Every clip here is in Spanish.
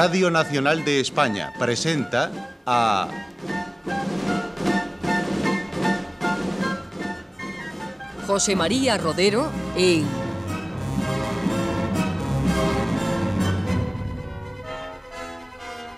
Radio Nacional de España presenta a... José María Rodero en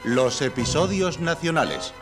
Los episodios nacionales.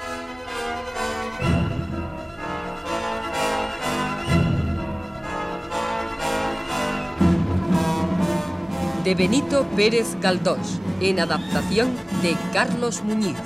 De Benito Pérez Galdós, en adaptación de Carlos Muñiz.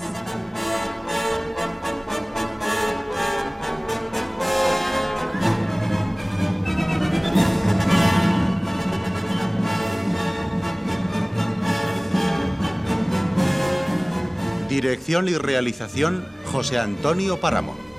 Dirección y realización José Antonio Páramo.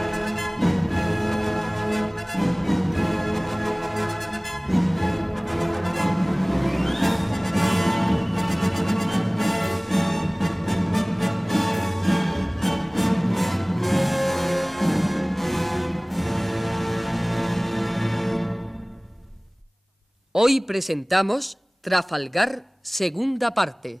Hoy presentamos Trafalgar, segunda parte.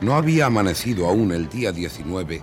No había amanecido aún el día 19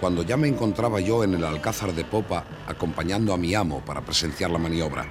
cuando ya me encontraba yo en el alcázar de popa acompañando a mi amo para presenciar la maniobra.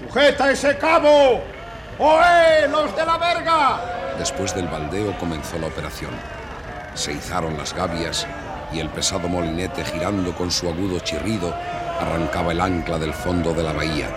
¡Sujeta ese cabo! ¡Oe, los de la verga! Después del baldeo comenzó la operación. Se izaron las gavias y el pesado molinete girando con su agudo chirrido arrancaba el ancla del fondo de la bahía.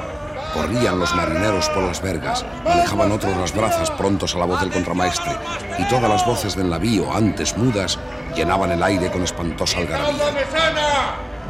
Corrían los marineros por las vergas, alejaban otros las brazas prontos a la voz del contramaestre, y todas las voces del navío, antes mudas, llenaban el aire con espantosa algarabía.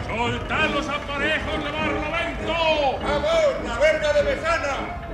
¡Soltad los aparejos de barlovento! ¡Vamos, la verga de Mesana!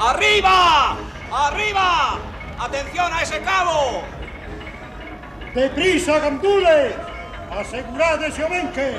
¡Arriba! ¡Arriba! ¡Atención a ese cabo! ¡Deprisa, gandules! ¡Asegurad ese obenque!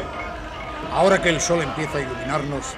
Ahora que el sol empieza a iluminarnos,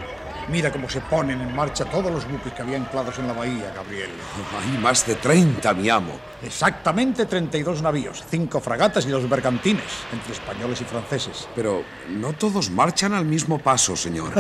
mira cómo se ponen en marcha todos los buques que había anclados en la bahía, Gabriel. Hay más de 30, mi amo. Exactamente 32 navíos, cinco fragatas y dos bergantines, entre españoles y franceses. Pero no todos marchan al mismo paso, señor.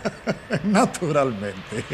Naturalmente.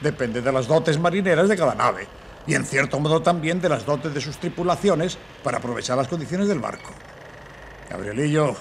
Depende de las dotes marineras de cada nave. Y en cierto modo también de las dotes de sus tripulaciones para aprovechar las condiciones del barco. Gabrielillo,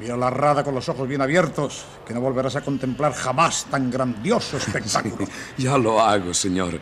mira la rada con los ojos bien abiertos, que no volverás a contemplar jamás tan grandioso espectáculo. Ya lo hago, señor.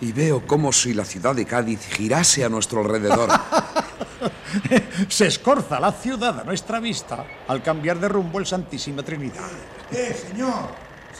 Y veo como si la ciudad de Cádiz girase a nuestro alrededor. Se escorza la ciudad a nuestra vista al cambiar de rumbo el Santísima Trinidad. Eh, señor,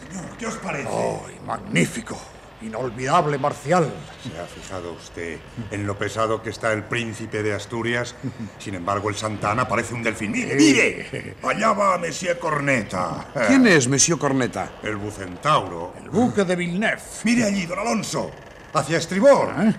señor, ¿qué os parece? ¡Ay, magnífico! Inolvidable, Marcial. ¿Se ha fijado usted en lo pesado que está el príncipe de Asturias? Sin embargo, el Santana parece un delfín. ¡Mire, mire! Allá va Monsieur Corneta. ¿Quién es Monsieur Corneta? El bucentauro. El buque de Villeneuve. Mire allí, don Alonso. Hacia estribor. ¿Eh?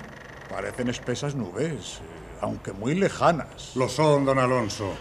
Parecen espesas nubes, eh, aunque muy lejanas. Lo son, don Alonso.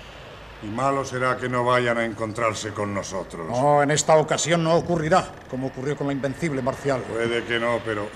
Y malo será que no vayan a encontrarse con nosotros. No, en esta ocasión no ocurrirá, como ocurrió con la invencible Marcial. Puede que no, pero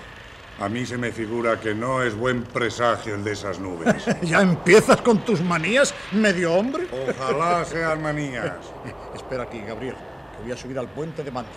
a mí se me figura que no es buen presagio el de esas nubes. ¿Ya empiezas con tus manías, medio hombre? Ojalá sean manías. Espera aquí, Gabriel, que voy a subir al puente de mando.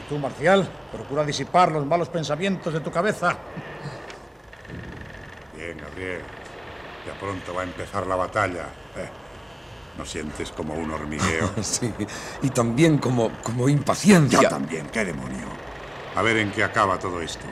Y tú, Marcial, procura disipar los malos pensamientos de tu cabeza. Bien, Gabriel. Ya pronto va a empezar la batalla. Eh, ¿No sientes como un hormigueo? Sí, y también como, como impaciencia. Yo también, qué demonio. A ver en qué acaba todo esto.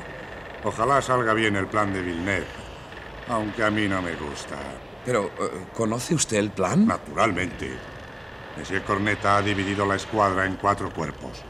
Ojalá salga bien el plan de Villeneuve, aunque a mí no me gusta. Pero, eh, ¿conoce usted el plan? Naturalmente. Monsieur Corneta ha dividido la escuadra en cuatro cuerpos.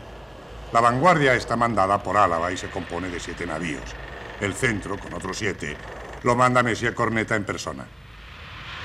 La vanguardia está mandada por Álava y se compone de siete navíos. El centro, con otros siete, lo manda Monsieur Corneta en persona.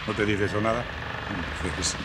¿No te dice eso nada? Pues,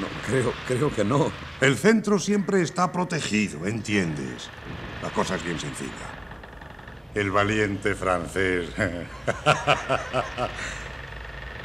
no, creo, creo que no. El centro siempre está protegido, ¿entiendes? La cosa es bien sencilla. El valiente francés.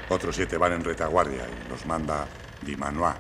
Otros siete van en retaguardia y los manda Di Manois.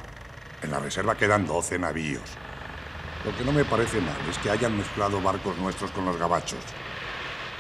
En la reserva quedan 12 navíos. Lo que no me parece mal es que hayan mezclado barcos nuestros con los gabachos.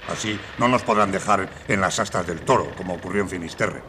Así no nos podrán dejar en las astas del toro, como ocurrió en Finisterre.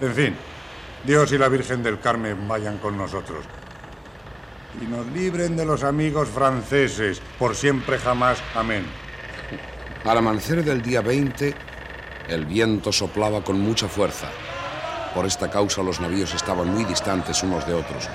En fin, Dios y la Virgen del Carmen vayan con nosotros. Y nos libren de los amigos franceses, por siempre jamás. Amén. Al amanecer del día 20, el viento soplaba con mucha fuerza. Por esta causa los navíos estaban muy distantes unos de otros.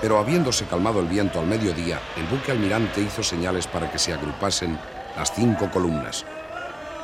Pero habiéndose calmado el viento al mediodía, el buque almirante hizo señales para que se agrupasen las cinco columnas.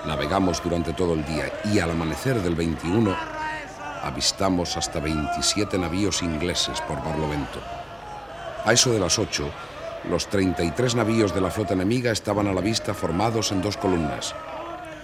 Navegamos durante todo el día y al amanecer del 21 avistamos hasta 27 navíos ingleses por Barlovento. A eso de las 8, los 33 navíos de la flota enemiga estaban a la vista formados en dos columnas.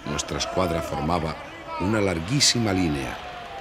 Nuestra escuadra formaba una larguísima línea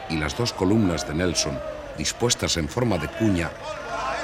y las dos columnas de Nelson, dispuestas en forma de cuña,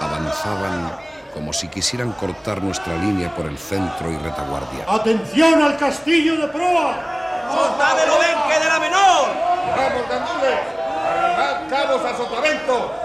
avanzaban como si quisieran cortar nuestra línea por el centro y retaguardia. ¡Atención al castillo de proa! ¡Soltad el obenque de la menor! ¡Vamos, gandules! ¡Arrimad cabos a sotavento!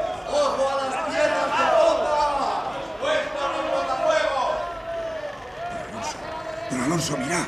Don Alonso, mirad.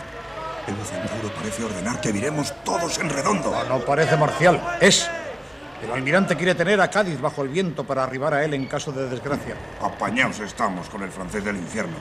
El Bucentauro parece ordenar que viremos todos en redondo. No, no parece marcial, es. El almirante quiere tener a Cádiz bajo el viento para arribar a él en caso de desgracia. Apañaos estamos con el francés del infierno.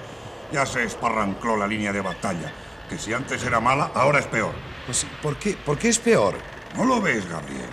Ya se esparrancló la línea de batalla, que si antes era mala, ahora es peor. Pues, ¿por, qué, ¿Por qué es peor? ¿No lo ves, Gabriel?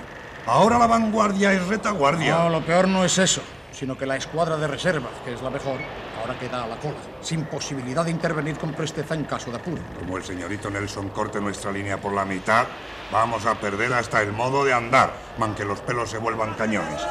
Ahora la vanguardia es retaguardia. No, lo peor no es eso, sino que la escuadra de reserva, que es la mejor, ahora queda a la cola, sin posibilidad de intervenir con presteza en caso de apuro. Como el señorito Nelson corte nuestra línea por la mitad, vamos a perder hasta el modo de andar, man que los pelos se vuelvan cañones.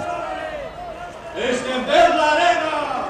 ¡Descender la arena!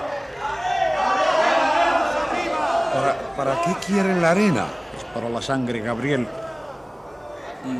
¿Para, ¿Para qué quieren la arena? Es para la sangre, Gabriel.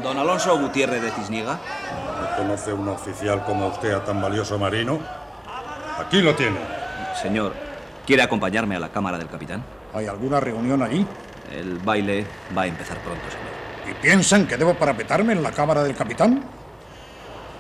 Don Alonso Gutiérrez de Cisniega. ¿No conoce un oficial como usted a tan valioso marino? Aquí lo tiene. Señor, ¿quiere acompañarme a la cámara del capitán? ¿Hay alguna reunión allí? El baile va a empezar pronto, señor. ¿Y piensan que debo parapetarme en la cámara del capitán?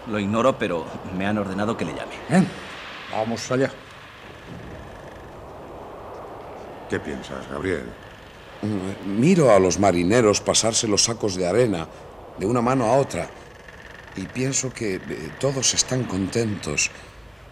Lo ignoro, pero me han ordenado que le llame. Bien, vamos allá. ¿Qué piensas, Gabriel? Miro a los marineros pasarse los sacos de arena de una mano a otra y pienso que eh, todos están contentos,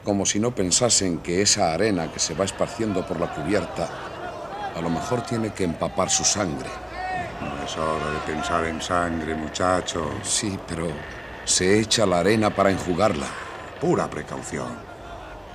como si no pensasen que esa arena que se va esparciendo por la cubierta a lo mejor tiene que empapar su sangre. No es hora de pensar en sangre, muchacho. Sí, pero se echa la arena para enjugarla. Pura precaución.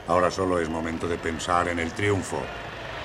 Ahora solo es momento de pensar en el triunfo,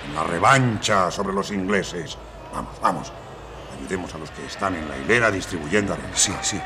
en la revancha sobre los ingleses. Vamos, vamos. Ayudemos a los que están en la hilera distribuyendo arena. Sí, sí.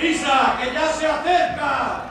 ¡Prisa, que ya se acerca!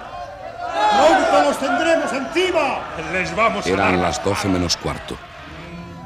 ¡Pronto los tendremos encima! ¡Les vamos a Eran las doce menos cuarto.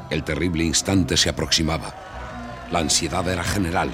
El terrible instante se aproximaba. La ansiedad era general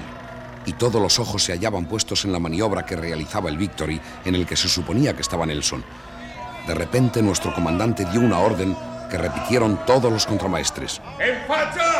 y todos los ojos se hallaban puestos en la maniobra que realizaba el Victory en el que se suponía que estaba Nelson. De repente nuestro comandante dio una orden que repitieron todos los contramaestres. ¡En facha!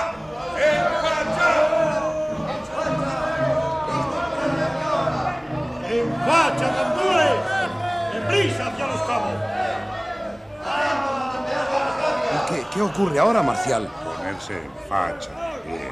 ¿Qué, ocurre ahora, Marcial? Ponerse en facha. Bien.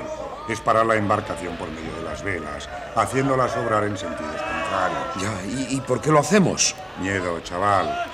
Es parar la embarcación por medio de las velas, haciéndolas obrar en sentidos contrarios. Ya, ¿y, y por qué lo hacemos? Miedo, chaval.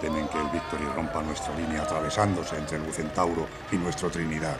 Temen que el Victory rompa nuestra línea atravesándose entre el Bucentauro y nuestro Trinidad.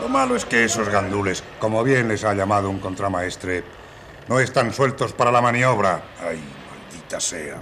Lo malo es que esos gandules, como bien les ha llamado un contramaestre, no están sueltos para la maniobra. Ay, maldita sea.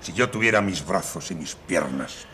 Si yo tuviera mis brazos y mis piernas.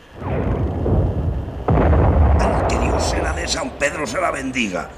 Que Dios se la de San Pedro se la bendiga.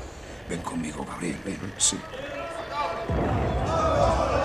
Ven conmigo, Gabriel, ven. Sí.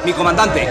Mi comandante,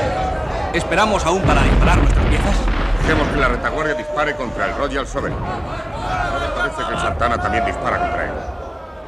¿esperamos aún para disparar nuestras piezas? Dejemos que la retaguardia dispare contra el Royal Sovereign. Ahora parece que el Santana también dispara contra él.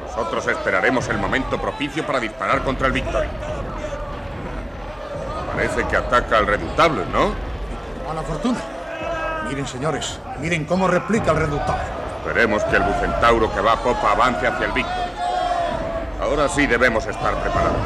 Nosotros esperaremos el momento propicio para disparar contra el Victory. Parece que ataca al reductable, ¿no? Mala fortuna. Miren, señores, miren cómo replica el reductable. Esperemos que el Bucentauro que va a popa avance hacia el Victory. Ahora sí debemos estar preparados.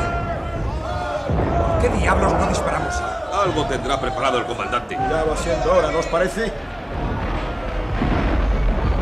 ¿Qué diablos no disparamos? Algo tendrá preparado el comandante. Ya va siendo hora, ¿no os parece?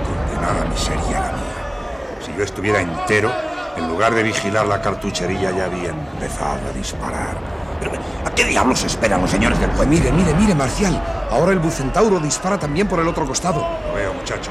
Condenada miseria la mía. Si yo estuviera entero, En lugar de vigilar la cartuchería ya habían empezado a disparar. Pero, ¿a qué diablos esperan los señores del pueblo? Mire, mire, mire, Marcial. Ahora el bucentauro dispara también por el otro costado. Lo veo, muchacho.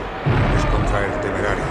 El temerario.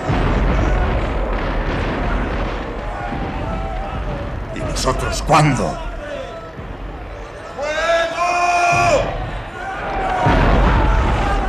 ¿Y nosotros cuándo?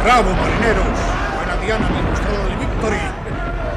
¡Bravo, marineros! Buena diana me ha gustado el Victory.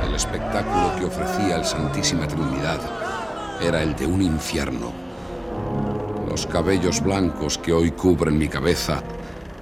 El espectáculo que ofrecía el Santísima Trinidad era el de un infierno. Los cabellos blancos que hoy cubren mi cabeza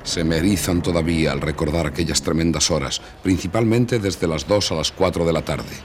se me erizan todavía al recordar aquellas tremendas horas, principalmente desde las 2 a las 4 de la tarde.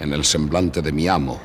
En el semblante de mi amo,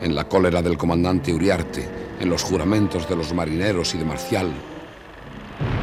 en la cólera del comandante Uriarte, en los juramentos de los marineros y de Marcial,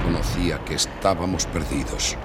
conocía que estábamos perdidos.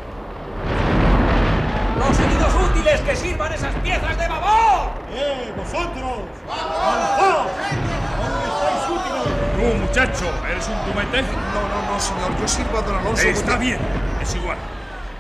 ¡Los heridos útiles que sirvan esas piezas de babor! ¡Eh, vosotros! ¡Alzad! Tú, muchacho, ¿eres un tumete? No, no, no, señor. Yo sirvo a don Alonso. Está bien, es igual.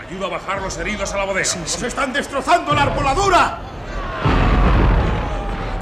Ayuda a bajar los heridos a la bodega. ¡Nos están destrozando la arboladura!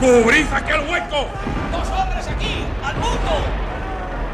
¡Cubrid aquel hueco! ¡Dos hombres aquí! ¡Al mundo!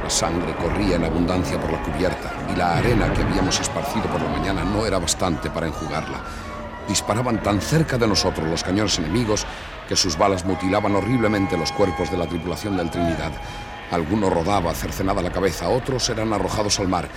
La sangre corría en abundancia por la cubierta y la arena que habíamos esparcido por la mañana no era bastante para enjugarla. Disparaban tan cerca de nosotros los cañones enemigos que sus balas mutilaban horriblemente los cuerpos de la tripulación del Trinidad. Alguno rodaba cercenada la cabeza, otros eran arrojados al mar.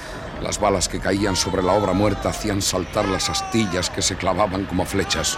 Las balas que caían sobre la obra muerta hacían saltar las astillas que se clavaban como flechas.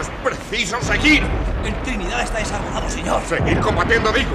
¡Es preciso seguir! El Trinidad está desarmado, señor. ¡Seguir combatiendo, digo!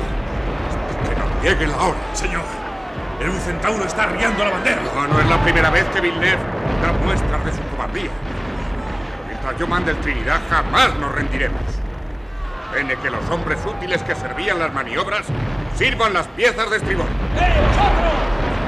¡Que nos llegue la hora! Señor, el bucentauro está arriando la bandera. No, no es la primera vez que Villeneuve da muestras de su cobardía. Mientras yo mande el Trinidad, jamás nos rendiremos. Pene que los hombres útiles que servían las maniobras sirvan las piezas de estribor. ¡Eh, vosotros!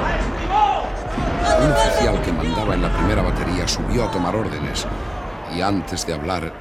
¡A estribor! Un oficial que mandaba en la primera batería subió a tomar órdenes y antes de hablar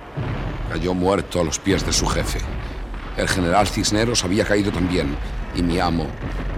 cayó muerto a los pies de su jefe. El general Cisneros había caído también y mi amo,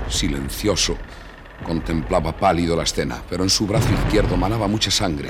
silencioso, contemplaba pálido la escena, pero en su brazo izquierdo manaba mucha sangre.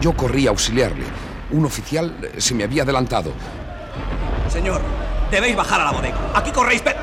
Yo corrí a auxiliarle. Un oficial se me había adelantado. Señor, debéis bajar a la bodega. Aquí corréis, pero...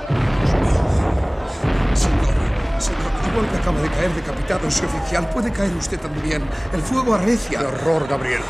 Señor, señor, igual que acaba de caer decapitado ese oficial, puede caer usted también. El fuego arrecia. ¡Qué horror, Gabriel!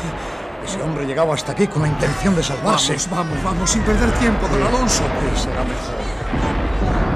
Ese hombre llegaba hasta aquí con la intención de salvarse. Vamos, vamos, vamos, sin perder tiempo, don Alonso. Sí, será mejor.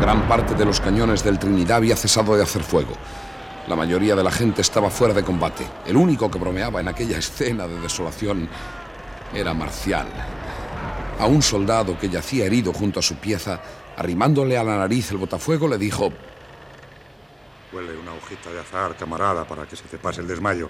Gran parte de los cañones del Trinidad había cesado de hacer fuego. La mayoría de la gente estaba fuera de combate. El único que bromeaba en aquella escena de desolación era Marcial. A un soldado que yacía herido junto a su pieza, arrimándole a la nariz el botafuego, le dijo: Huele una hojita de azahar, camarada, para que se te pase el desmayo.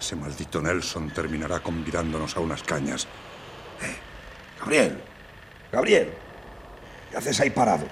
Ese maldito Nelson terminará convidándonos a unas cañas. Eh, Gabriel, Gabriel, ¿qué haces ahí parado?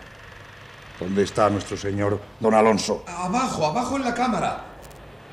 ¿Dónde está nuestro señor Don Alonso. Abajo, abajo en la cámara.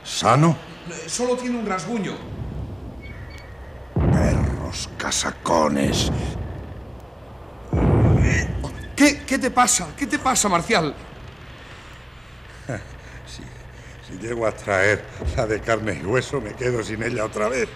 ¿Sano? Solo tiene un rasguño. Casacones. ¿Qué, ¿Qué te pasa? ¿Qué te pasa, Marcial? Si, si llego a traer la de carne y hueso, me quedo sin ella otra vez.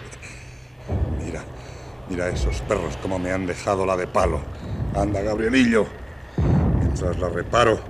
Mira, mira esos perros como me han dejado la de palo. Anda, Gabrielillo. Mientras la reparo,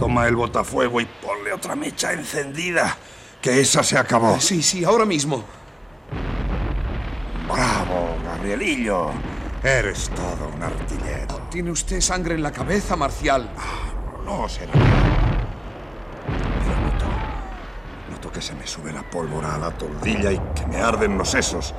Toma el botafuego y ponle otra mecha encendida, que esa se acabó. Sí, sí, ahora mismo. Bravo, Gabrielillo. Eres todo un artillero. Tiene usted sangre en la cabeza, Marcial. No será. Pero noto, noto que se me sube la pólvora a la tordilla y que me arden los sesos.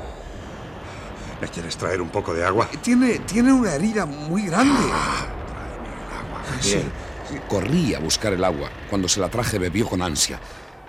¿me quieres traer un poco de agua? Tiene, tiene una herida muy grande. Sí, Bien. sí. Corrí a buscar el agua. Cuando se la traje bebió con ansia.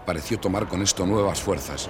Pareció tomar con esto nuevas fuerzas.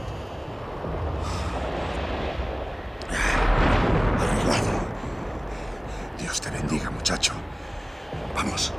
Arreglado. Dios te bendiga, muchacho. Vamos,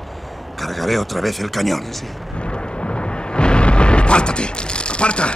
cargaré otra vez el cañón. ¡Apártate! ¡Aparta!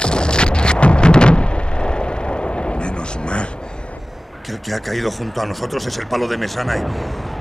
Menos mal que el que ha caído junto a nosotros es el palo de Mesana y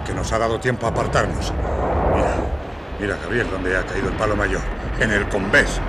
Que nos ha dado tiempo a apartarnos. Mira, mira, Gabriel, donde ha caído el palo mayor. En el convés.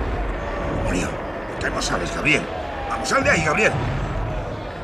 Demonio, ¿por qué no sabes, Gabriel? Vamos, sal de ahí, Gabriel.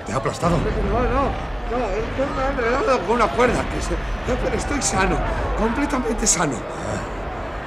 ¿Te ha aplastado? No, no. No, no me he enredado con una cuerda, que se- pero estoy sano, completamente sano.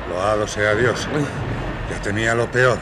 Loado sea Dios. Ya tenía lo peor.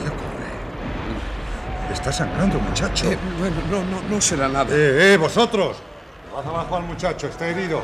¿Qué ocurre? Está sangrando, muchacho. Eh, bueno, no, no, no será nada. ¡Eh, eh, vosotros! Haz abajo al muchacho, está herido.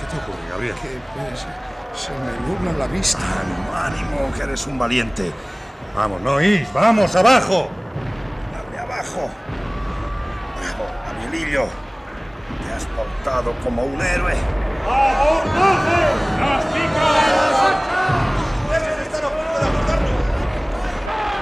¿Qué te ocurre, Gabriel? Que, pues, se me nubla la vista. Ánimo, ánimo, que eres un valiente. Vamos, no oís, vamos, abajo. Dale abajo. Te has portado como un héroe.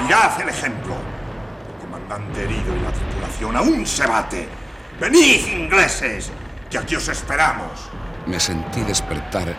Mirad el ejemplo. El comandante herido y la tripulación aún se bate. ¡Venid, ingleses! Que aquí os esperamos. Me sentí despertar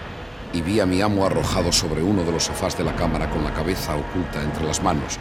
y vi a mi amo arrojado sobre uno de los sofás de la cámara con la cabeza oculta entre las manos,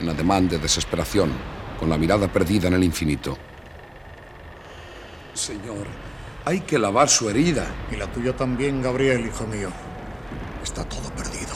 en ademán de desesperación, con la mirada perdida en el infinito. Señor, hay que lavar su herida. Y la tuya también, Gabriel, hijo mío. Está todo perdido.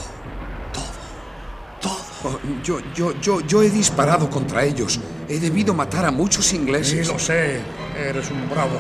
Oh, yo, yo, yo, yo he disparado contra ellos. He debido matar a muchos Sí, ingleses. lo sé. Eres un bravo.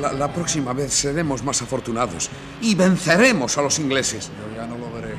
La, la próxima vez seremos más afortunados y venceremos a los ingleses. Yo ya no lo veré.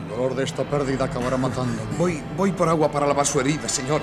El dolor de esta pérdida acabará matándome. Voy, voy por agua para lavar su herida, señor.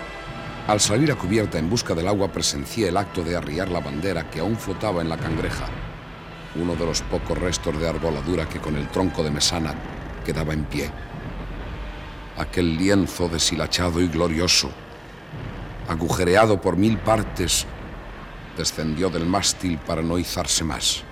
Al salir a cubierta en busca del agua presencié el acto de arriar la bandera que aún flotaba en la cangreja. Uno de los pocos restos de arboladura que con el tronco de mesana quedaba en pie. Aquel lienzo deshilachado y glorioso, agujereado por mil partes, descendió del mástil para no izarse más.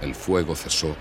El fuego cesó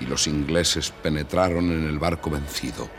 y los ingleses penetraron en el barco vencido.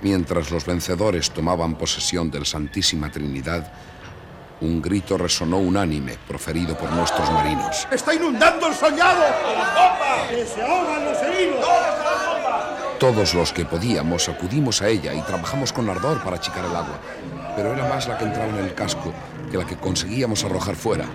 Mientras los vencedores tomaban posesión del Santísima Trinidad, un grito resonó unánime proferido por nuestros marinos. ¡Está inundando el soñado! ¡Que se ahogan los heridos! Todos los que podíamos acudimos a ella y trabajamos con ardor para achicar el agua, pero era más la que entraba en el casco que la que conseguíamos arrojar fuera.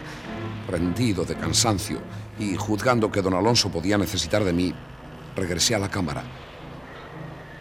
Rendido de cansancio y juzgando que don Alonso podía necesitar de mí, regresé a la cámara.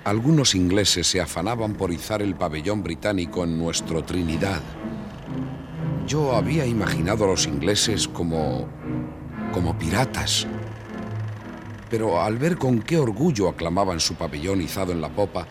Algunos ingleses se afanaban por izar el pabellón británico en nuestro Trinidad. Yo había imaginado a los ingleses como... como piratas. Pero al ver con qué orgullo aclamaban su pabellón izado en la popa,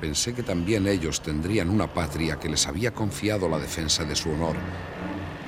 pensé que también ellos tendrían una patria que les había confiado la defensa de su honor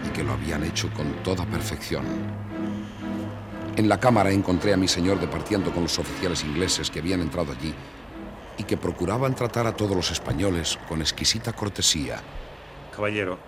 y que lo habían hecho con toda perfección. En la cámara encontré a mi señor departiendo con los oficiales ingleses que habían entrado allí y que procuraban tratar a todos los españoles con exquisita cortesía. Caballero,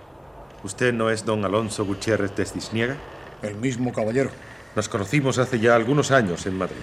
¿usted no es don Alonso Gutiérrez de Cisniega? El mismo caballero. Nos conocimos hace ya algunos años en Madrid.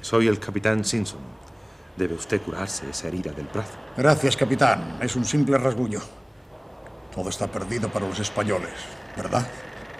Soy el capitán Simpson. Debe usted curarse esa herida del brazo. Gracias, capitán. Es un simple rasguño. Todo está perdido para los españoles, ¿verdad?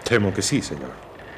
Temo que sí, señor.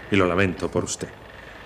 Y lo lamento por usted.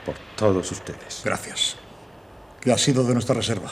Por todos ustedes. Gracias. ¿Qué ha sido de nuestra reserva?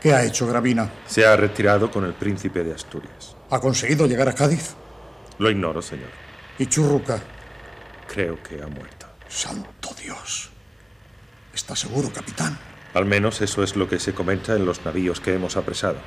¿Qué ha hecho Gravina? Se ha retirado con el príncipe de Asturias. ¿Ha conseguido llegar a Cádiz? Lo ignoro, señor. ¿Y Churruca? Creo que ha muerto. Santo Dios. ¿Está seguro, capitán? Al menos eso es lo que se comenta en los navíos que hemos apresado.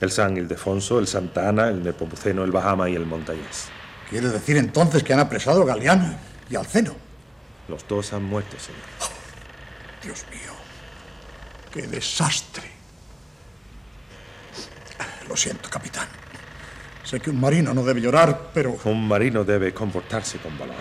El San Ildefonso, el Santa Ana, el Nepomuceno, el Bahama y el Montañés. ¿Quiere decir entonces que han apresado a Galeano y Alceno? Los dos han muerto, señor. Dios mío. ¡Qué desastre! Lo siento, capitán. Sé que un marino no debe llorar, pero... Un marino debe comportarse con valor.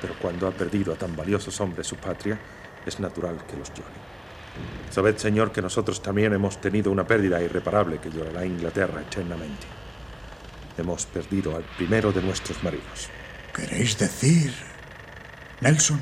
Pero cuando ha perdido a tan valiosos hombres su patria, es natural que los llore. Sabed, señor, que nosotros también hemos tenido una pérdida irreparable que llorará Inglaterra eternamente. Hemos perdido al primero de nuestros marinos. ¿Queréis decir... Nelson?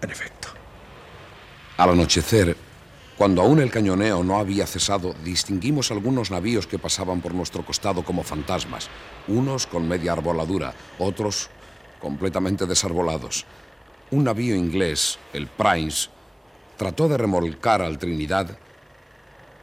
En efecto. Al anochecer, cuando aún el cañoneo no había cesado, distinguimos algunos navíos que pasaban por nuestro costado como fantasmas, unos con media arboladura, otros completamente desarbolados. Un navío inglés, el Prince, trató de remolcar al Trinidad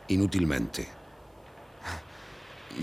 inútilmente.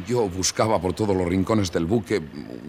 Yo buscaba por todos los rincones del buque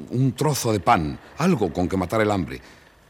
un trozo de pan, algo con que matar el hambre.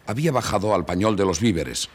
Había bajado al pañol de los víveres.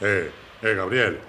Eh, eh, Gabriel.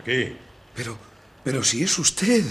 Aquí. Pero, pero si es usted.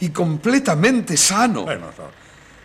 y completamente sano. Bueno, no,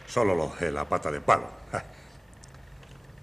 Solo lo de la pata de palo.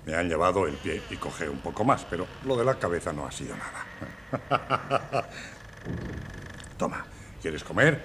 Me han llevado el pie y coge un poco más, pero lo de la cabeza no ha sido nada. Toma, ¿quieres comer?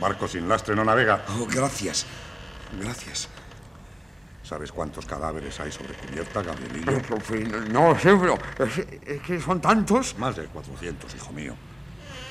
Barco sin lastre no navega. Oh, gracias. Gracias. ¿Sabes cuántos cadáveres hay sobre cubierta, Gabrielillo? No es, es que son tantos. Más de 400, hijo mío.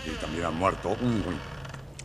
Y también han muerto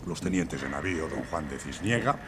los tenientes de navío don Juan de Cisniega,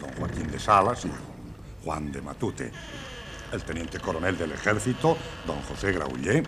don Joaquín de Salas y don Juan de Matute, el teniente coronel del ejército, don José Graullé,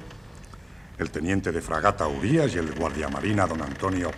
el teniente de fragata Urías y el guardiamarina don Antonio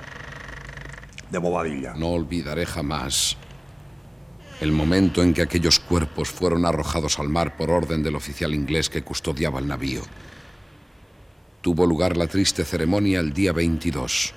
de Bobadilla. No olvidaré jamás el momento en que aquellos cuerpos fueron arrojados al mar por orden del oficial inglés que custodiaba el navío. Tuvo lugar la triste ceremonia el día 22.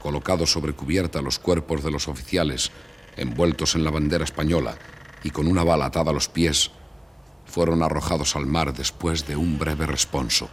Colocados sobre cubierta los cuerpos de los oficiales, envueltos en la bandera española y con una bala atada a los pies, fueron arrojados al mar después de un breve responso.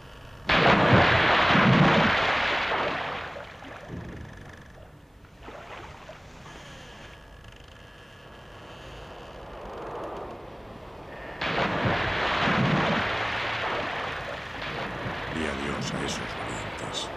Y adiós a esos valientes.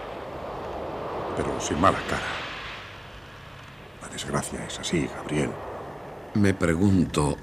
Pero sin mala cara. La desgracia es así, Gabriel. Me pregunto,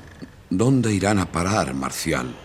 ¿dónde irán a parar, Marcial?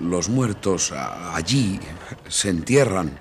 Los muertos a- allí se entierran,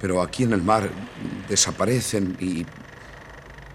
pero aquí en el mar desaparecen y...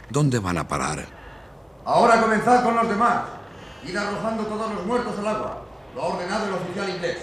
¿Dónde van a parar? Ahora comenzad con los demás. Id arrojando todos los muertos al agua. Lo ha ordenado el oficial inglés.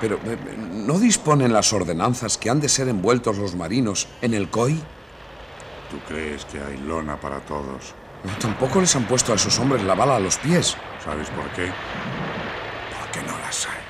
Pero eh, ¿no disponen las ordenanzas que han de ser envueltos los marinos en el COI? ¿Tú crees que hay lona para todos? No, tampoco les han puesto a esos hombres la bala a los pies. ¿Sabes por qué? Porque no las hay.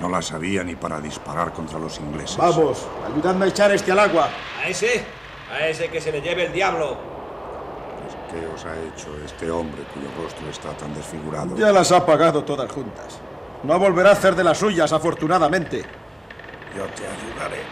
No las había ni para disparar contra los ingleses. Vamos, ayudadme a echar este al agua. A ese, a ese que se le lleve el diablo. ¿Qué os ha hecho este hombre cuyo rostro está tan desfigurado? Ya las ha pagado todas juntas. No volverá a hacer de las suyas, afortunadamente. Yo te ayudaré.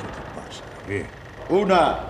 ¿Qué te pasa? ¿Qué? Una,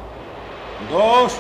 dos,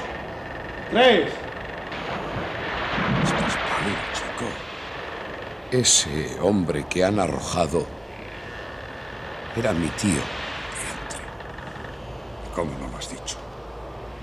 tres. Estás pálido, chico. Ese hombre que han arrojado era mi tío. ¿Cómo no lo has dicho?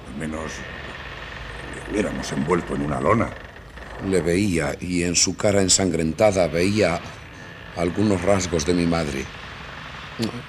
Al menos hubiéramos envuelto en una lona. Le veía y en su cara ensangrentada veía algunos rasgos de mi madre.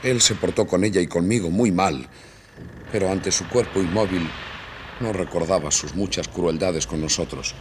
Él se portó con ella y conmigo muy mal, pero ante su cuerpo inmóvil no recordaba sus muchas crueldades con nosotros.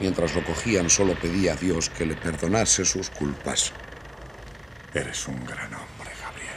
Mientras lo cogían solo pedía a Dios que le perdonase sus culpas. Eres un gran hombre, Gabriel.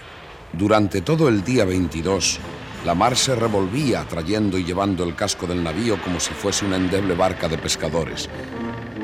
Durante todo el día 22, la mar se revolvía trayendo y llevando el casco del navío como si fuese una endeble barca de pescadores.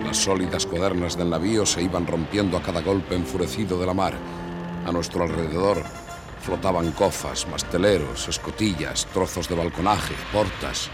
Las sólidas cuadernas del navío se iban rompiendo a cada golpe enfurecido de la mar. A nuestro alrededor flotaban cofas, masteleros, escotillas, trozos de balconaje, portas.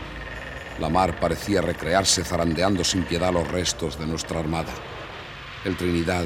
La mar parecía recrearse zarandeando sin piedad los restos de nuestra armada. El Trinidad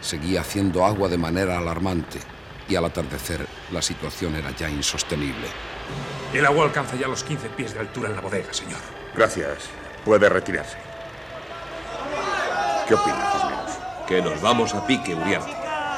seguía haciendo agua de manera alarmante y al atardecer la situación era ya insostenible. El agua alcanza ya los 15 pies de altura en la bodega, señor. Gracias. Puede retirarse. ¿Qué opina, Cisneros? Que nos vamos a pique, Uriarte.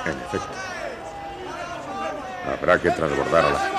En efecto. Habrá que transbordar a la gente.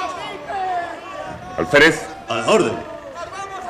Alférez. A la orden.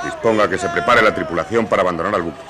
Disponga que se prepare la tripulación para abandonar al buque.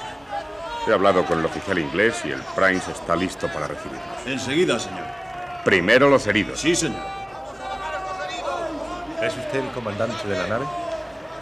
He hablado con el oficial inglés y el Prince está listo para recibirnos. Enseguida, señor. Primero los heridos. Sí, señor. ¿Es usted el comandante de la nave?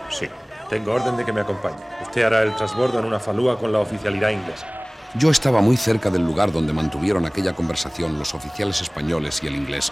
Sí. Tengo orden de que me acompañe. Usted hará el transbordo en una falúa con la oficialidad inglesa. Yo estaba muy cerca del lugar donde mantuvieron aquella conversación los oficiales españoles y el inglés.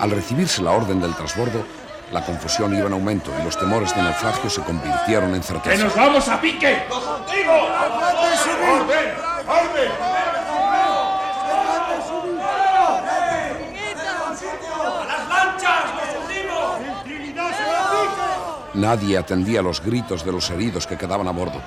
Al recibirse la orden del transbordo, la confusión iba en aumento y los temores de naufragio se convirtieron en ¡Que certeza. nos vamos a pique! ¡Contigo! ¡Orden! ¡Orden! ¡A las lanchas! ¡Nos hundimos! ¡El Trinidad se va a Nadie atendía los gritos de los heridos que quedaban a bordo.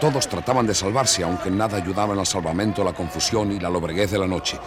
Todos trataban de salvarse, aunque nada ayudaban al salvamento, la confusión y la lobreguez de la noche.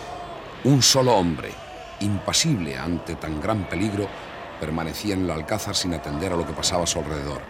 Un solo hombre, impasible ante tan gran peligro, Permanecía en el alcázar sin atender a lo que pasaba a su alrededor.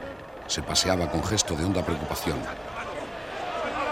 Se paseaba con gesto de honda preocupación.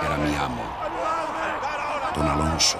Era mi amo, don Alonso.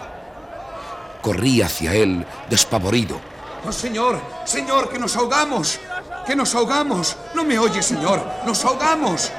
Corrí hacia él, despavorido. ¡Oh, señor! ¡Señor, que nos ahogamos! ¡Que nos ahogamos! ¿No me oye, señor? ¡Nos ahogamos!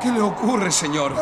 ¿Qué le ocurre, señor?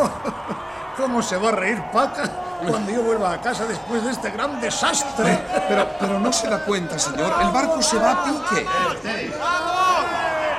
¿Cómo se va a reír Paca cuando yo vuelva a casa después de este gran desastre? Pero, pero no se da cuenta, señor. El barco se va a pique.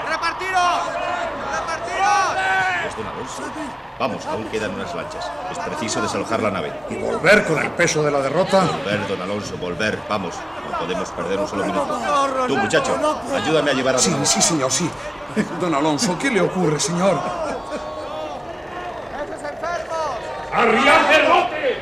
¡Repartiros! ¡Repartiros! ¿Es don Alonso? Vamos, aún quedan unas lanchas. Es preciso desalojar la nave. ¿Y volver con el peso de la derrota? Volver, don Alonso, volver. Vamos, no podemos perder un solo minuto. Tú, muchacho, ayúdame a llevar a Sí, sí, señor, sí. Don Alonso, ¿qué le ocurre, señor? ¡Arriad del bote!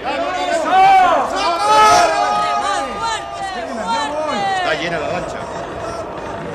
Está llena la lancha.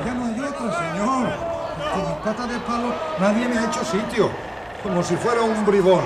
Ya no hay otra, señor. Con mi pata de palo nadie me ha hecho sitio. Como si fuera un bribón.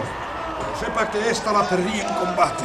Pero sepa que esta la perdí en combate.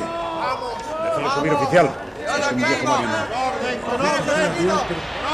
Déjalo subir, oficial. Es un viejo marino.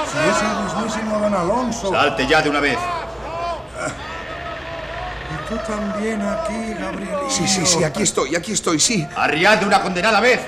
Si es el mismísimo don Alonso. Salte ya de una vez. Y tú también aquí, Gabrielito. Sí, sí, sí, aquí estoy, aquí estoy, sí. Arriad de una condenada vez.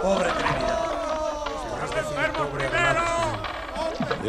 Pobre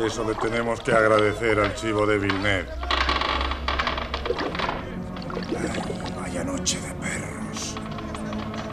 Eso le tenemos que agradecer al chivo de Vilnet. Vaya noche de perros.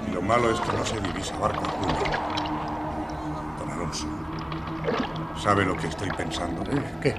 Y lo malo es que no se divisa barco alguno. Don Alonso, ¿sabe lo que estoy pensando? ¿Qué?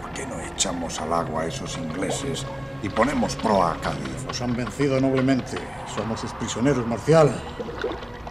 ¿Por qué no echamos al agua a esos ingleses y ponemos proa a Cádiz? Nos han vencido noblemente. Somos sus prisioneros, Marcial.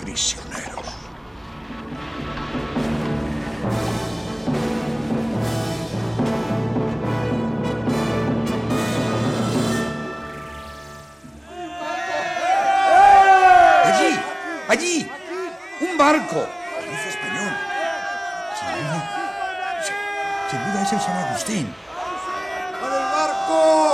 Prisioneros.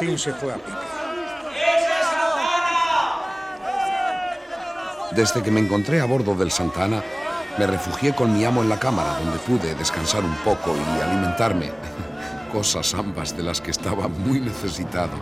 Se fue a. Desde que me encontré a bordo del Santa Ana, me refugié con mi amo en la cámara, donde pude descansar un poco y alimentarme. Cosas ambas de las que estaba muy necesitado.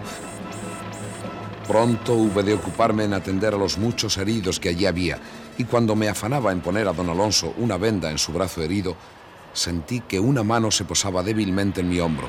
Pronto hube de ocuparme en atender a los muchos heridos que allí había, y cuando me afanaba en poner a don Alonso una venda en su brazo herido, sentí que una mano se posaba débilmente en mi hombro.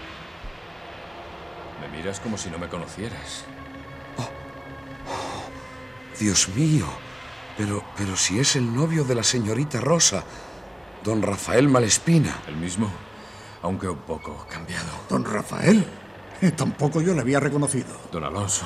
Miras como si no me conocieras. Dios mío, pero, pero si es el novio de la señorita Rosa, don Rafael Malespina. El mismo, aunque un poco cambiado. ¿Don Rafael? Eh, tampoco yo le había reconocido. Don Alonso.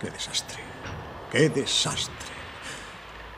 Qué desastre. Qué desastre.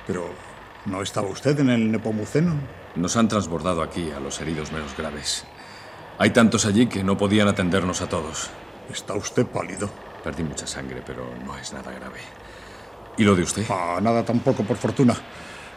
Pero, ¿no estaba usted en el Nepomuceno? Nos han transbordado aquí a los heridos menos graves. Hay tantos allí que no podían atendernos a todos. Está usted pálido. Perdí mucha sangre, pero no es nada grave. ¿Y lo de usted? Ah, nada tampoco, por fortuna.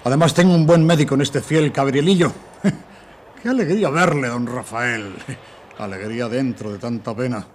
Además, tengo un buen médico en este fiel Gabrielillo. Qué alegría verle, don Rafael. Alegría dentro de tanta pena.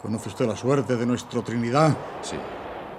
¿Conoce usted la suerte de nuestro Trinidad? Sí,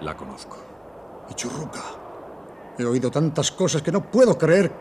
la conozco. Y Churruca. He oído tantas cosas que no puedo creer.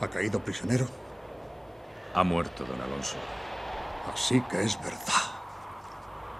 ¿Ha caído prisionero? Ha muerto, don Alonso. Así que es verdad.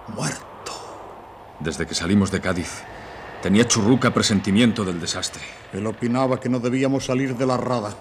Muerto. Desde que salimos de Cádiz, tenía Churruca presentimiento del desastre. Él opinaba que no debíamos salir de la rada.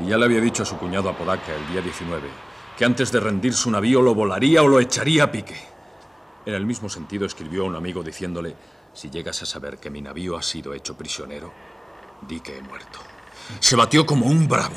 Y ya le había dicho a su cuñado Apodaca el día 19 que antes de rendir su navío lo volaría o lo echaría a pique. En el mismo sentido escribió a un amigo diciéndole, si llegas a saber que mi navío ha sido hecho prisionero, di que he muerto. Se batió como un bravo.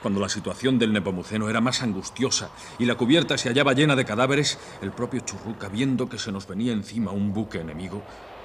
Cuando la situación del Nepomuceno era más angustiosa y la cubierta se hallaba llena de cadáveres, el propio Churruca, viendo que se nos venía encima un buque enemigo,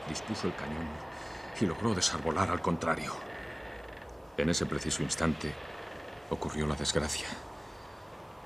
dispuso el cañón y logró desarbolar al contrario. En ese preciso instante ocurrió la desgracia.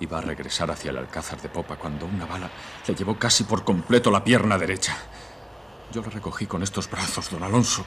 Iba a regresar hacia el alcázar de popa cuando una bala le llevó casi por completo la pierna derecha. Yo la recogí con estos brazos, don Alonso.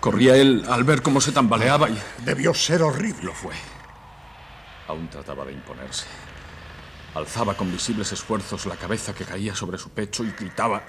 Corría él al ver cómo se tambaleaba y... Debió ser horrible. Lo fue. Aún trataba de imponerse. Alzaba con visibles esfuerzos la cabeza que caía sobre su pecho y gritaba,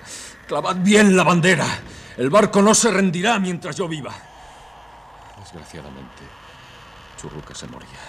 ¡Clavad bien la bandera! El barco no se rendirá mientras yo viva. Desgraciadamente, Churruca se moría.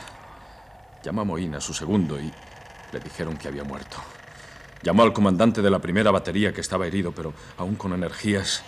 Llamó a Moína, su segundo, y le dijeron que había muerto. Llamó al comandante de la primera batería que estaba herido, pero aún con energías,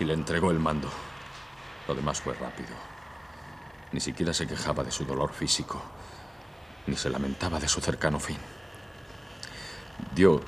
y le entregó el mando. Lo demás fue rápido. Ni siquiera se quejaba de su dolor físico, ni se lamentaba de su cercano fin. Dio,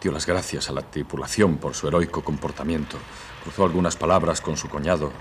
dio las gracias a la tripulación por su heroico comportamiento. Cruzó algunas palabras con su cuñado,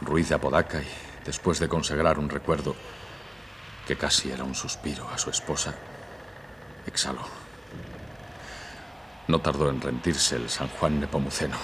Ruiz de Apodaca, y después de consagrar un recuerdo que casi era un suspiro a su esposa, exhaló. No tardó en rendirse el San Juan Nepomuceno.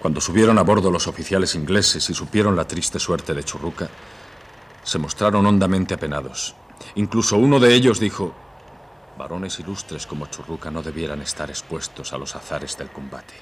Cuando subieron a bordo los oficiales ingleses y supieron la triste suerte de Churruca, se mostraron hondamente apenados. Incluso uno de ellos dijo, varones ilustres como Churruca no debieran estar expuestos a los azares del combate,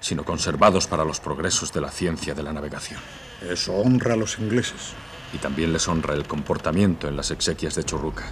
sino conservados para los progresos de la ciencia de la navegación. Eso honra a los ingleses. Y también les honra el comportamiento en las exequias de Churruca.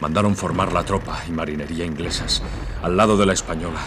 Mandaron formar la tropa y marinería inglesas al lado de la española,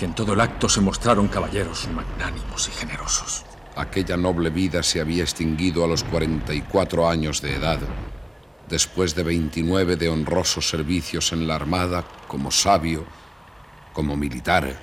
y en todo el acto se mostraron caballeros magnánimos y generosos. Aquella noble vida se había extinguido a los 44 años de edad, después de 29 de honrosos servicios en la Armada como sabio, como militar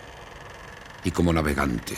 y como navegante.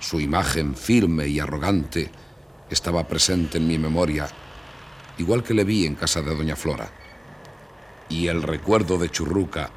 Su imagen firme y arrogante estaba presente en mi memoria, igual que le vi en casa de Doña Flora. Y el recuerdo de Churruca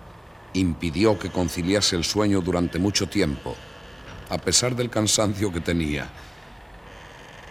impidió que conciliase el sueño durante mucho tiempo, a pesar del cansancio que tenía.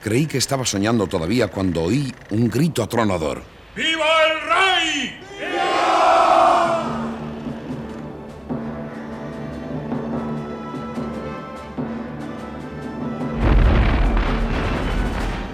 Creí que estaba soñando todavía cuando oí un grito atronador. ¡Viva el rey!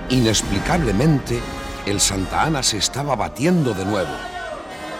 Inexplicablemente, el Santa Ana se estaba batiendo de nuevo.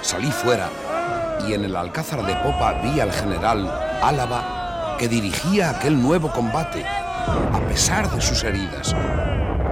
Salí fuera y en el alcázar de popa vi al general Álava que dirigía aquel nuevo combate, a pesar de sus heridas.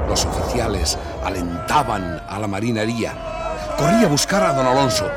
Los oficiales alentaban a la marinería. Corrí a buscar a don Alonso.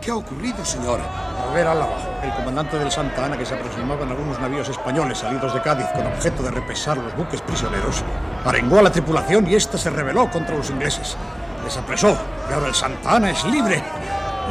¿Qué ha ocurrido, señor? A ver, Álava, el comandante del Santa Ana que se aproximaban algunos navíos españoles salidos de Cádiz con objeto de repesar los buques prisioneros, arengó a la tripulación y ésta se rebeló contra los ingleses. Les apresó y ahora el Santa Ana es libre.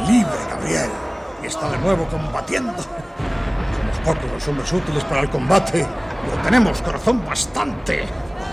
Libre, Gabriel. Y está de nuevo combatiendo. Pocos los hombres útiles para el combate, pero tenemos corazón bastante.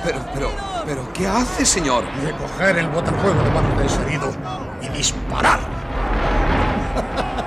Pero, pero, pero, ¿qué hace, señor? Recoger el botafuego de manos de ese herido y disparar.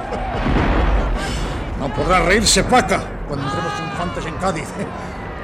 No podrá reírse Paca cuando entremos triunfantes en Cádiz.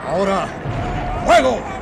Ahora, ¡fuego!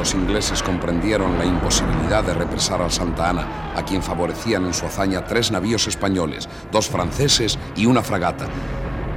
Los ingleses comprendieron la imposibilidad de represar al Santa Ana, a quien favorecían en su hazaña tres navíos españoles, dos franceses y una fragata.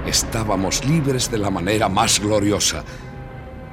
Estábamos libres de la manera más gloriosa,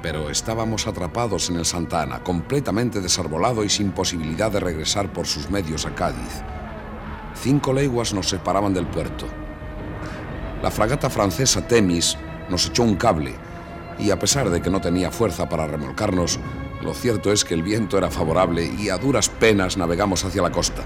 pero estábamos atrapados en el Santa Ana, completamente desarbolado y sin posibilidad de regresar por sus medios a Cádiz. Cinco leguas nos separaban del puerto. La fragata francesa Temis nos echó un cable y a pesar de que no tenía fuerza para remolcarnos, lo cierto es que el viento era favorable y a duras penas navegamos hacia la costa.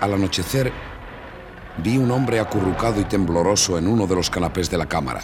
Al anochecer, vi un hombre acurrucado y tembloroso en uno de los canapés de la cámara.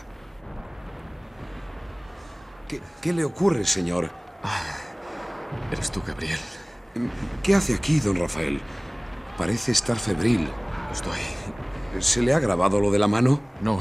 ¿Qué, qué le ocurre, señor? Eres tú, Gabriel. ¿Qué hace aquí, don Rafael? Parece estar febril. Estoy. ¿Se le ha grabado lo de la mano? No.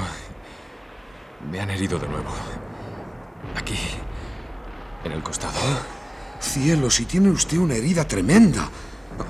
Me han herido de nuevo. Aquí. En el costado. Cielos, y tiene usted una herida tremenda.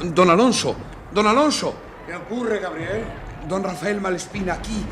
Don Alonso, don Alonso. ¿Qué ocurre, Gabriel? Don Rafael Malespina aquí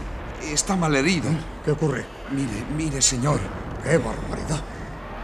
está mal herido. ¿Qué ocurre? Mire, mire, señor. ¡Qué barbaridad!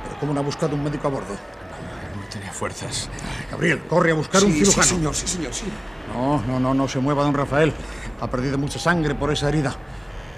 ¿Pero cómo no ha buscado un médico a bordo? No tenía fuerzas. Gabriel, corre a buscar sí, un cirujano. Sí, señor, sí, señor, sí. No, no, no, no se mueva, don Rafael. Ha perdido mucha sangre por esa herida.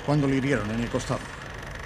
¿Cuándo le hirieron en el costado?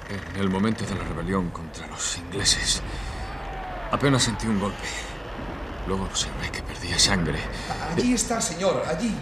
En el momento de la rebelión contra los ingleses. Apenas sentí un golpe. Luego observé que perdía sangre. Allí está, señor, allí.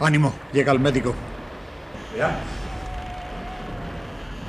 Ánimo, llega el médico.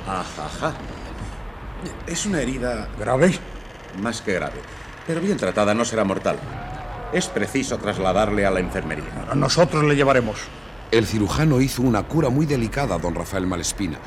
Ajá, ajá. Es una herida... ¿Grave? Más que grave. Pero bien tratada no será mortal. Es preciso trasladarle a la enfermería. Nosotros le llevaremos. El cirujano hizo una cura muy delicada a don Rafael Malespina.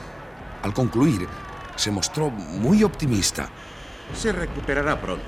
Al concluir, se mostró muy optimista. Se recuperará pronto.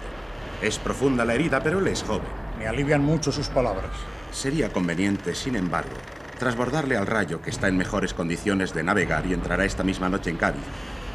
Es profunda la herida, pero él es joven. Me alivian mucho sus palabras. Sería conveniente, sin embargo, trasbordarle al rayo que está en mejores condiciones de navegar y entrará esta misma noche en Cádiz.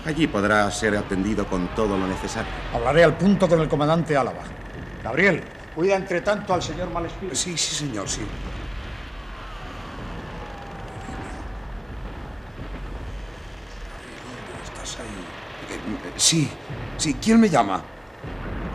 Allí podrá ser atendido con todo lo necesario. Hablaré al punto con el comandante Álava. Gabriel, cuida entre tanto al señor Malespina. Sí, sí, señor, sí. ¿Estás ahí? Eh, sí, sí. ¿Quién me llama?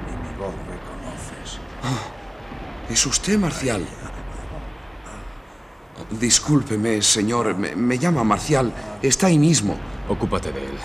Ni mi voz reconoces. Ah, es usted, Marcial. Discúlpeme, señor. Me, me llama Marcial. Está ahí mismo. Ocúpate de él.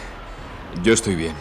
Yo estoy bien.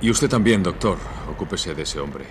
Y usted también, doctor. Ocúpese de ese hombre.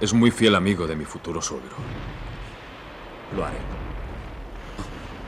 Es muy fiel amigo de mi futuro suegro. Lo haré.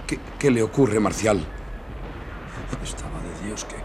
¿Qué, qué le ocurre, Marcial? Estaba de Dios que,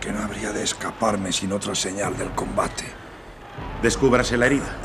que no habría de escaparme sin otra señal del combate. Descúbrase la herida.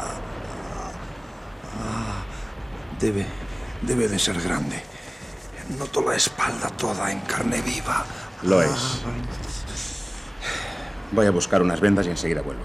Ah, debe, debe de ser grande. Noto la espalda toda en carne viva. Lo es. Voy a buscar unas vendas y enseguida vuelvo.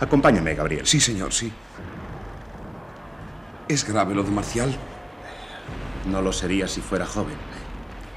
Acompáñame, Gabriel. Sí, señor, sí. ¿Es grave lo de Marcial? No lo sería si fuera joven.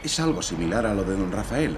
Es algo similar a lo de don Rafael,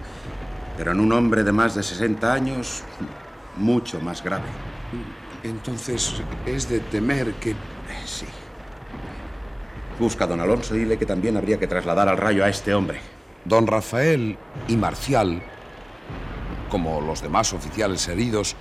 pero en un hombre de más de 60 años, mucho más grave. Entonces, es de temer que... Sí. Busca a don Alonso y dile que también habría que trasladar al rayo a este hombre. Don Rafael y Marcial, como los demás oficiales heridos,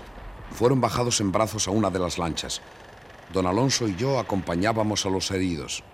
fueron bajados en brazos a una de las lanchas. Don Alonso y yo acompañábamos a los heridos.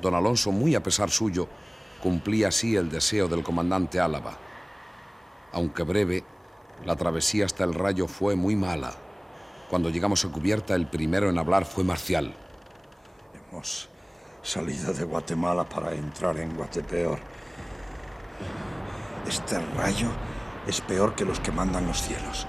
Don Alonso, muy a pesar suyo, cumplía así el deseo del comandante Álava. Aunque breve, la travesía hasta el rayo fue muy mala. Cuando llegamos a cubierta, el primero en hablar fue Marcial. Hemos salido de Guatemala para entrar en Guatepeor. Este rayo es peor que los que mandan los cielos.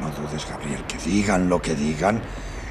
No dudes, Gabriel, que digan lo que digan.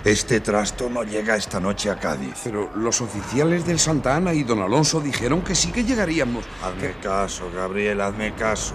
Este trasto no llega esta noche a Cádiz. Pero los oficiales del Santa Ana y don Alonso dijeron que sí que llegaríamos. Hazme caso, Gabriel, hazme caso.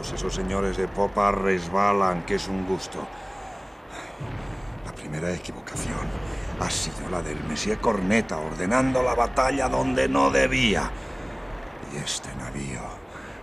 Todos esos señores de popa resbalan, que es un gusto. La primera equivocación ha sido la del Messier Corneta ordenando la batalla donde no debía. Y este navío,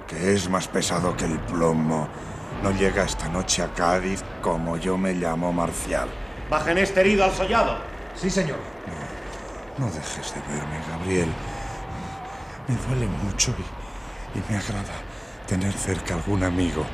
que es más pesado que el plomo, no llega esta noche a Cádiz como yo me llamo Marcial. Bajen este herido al sollado. Sí, señor. No, no dejes de verme, Gabriel. Me duele mucho y, y me agrada tener cerca algún amigo.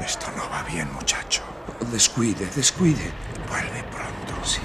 Esto no va bien, muchacho. Descuide, descuide. Vuelve pronto. Sí.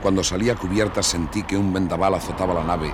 Cuando salí a cubierta sentí que un vendaval azotaba la nave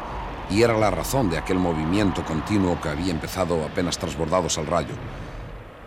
y era la razón de aquel movimiento continuo que había empezado apenas trasbordados al rayo.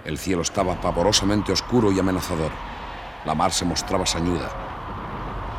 El cielo estaba pavorosamente oscuro y amenazador. La mar se mostraba sañuda.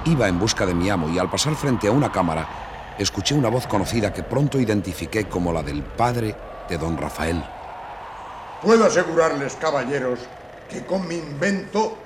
Iba en busca de mi amo y al pasar frente a una cámara escuché una voz conocida que pronto identifiqué como la del padre de don Rafael. Puedo asegurarles, caballeros, que con mi invento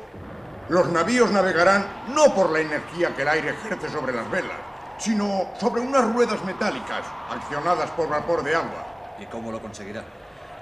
los navíos navegarán no por la energía que el aire ejerce sobre las velas, sino sobre unas ruedas metálicas accionadas por vapor de agua. ¿Y cómo lo conseguirá?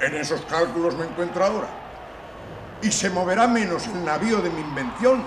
En esos cálculos me encuentro ahora. Y se moverá menos el navío de mi invención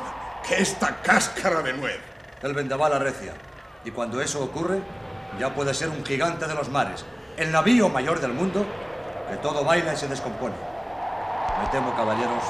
que esta cáscara de nuez. El vendaval arrecia. Y cuando eso ocurre, ya puede ser un gigante de los mares, el navío mayor del mundo, que todo baila y se descompone. Me temo, caballeros,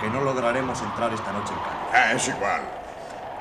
que no lograremos entrar esta noche en Cádiz. Ah, es igual.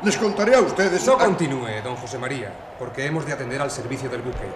Les contaré a ustedes... No continúe, don José María, porque hemos de atender al servicio del buque.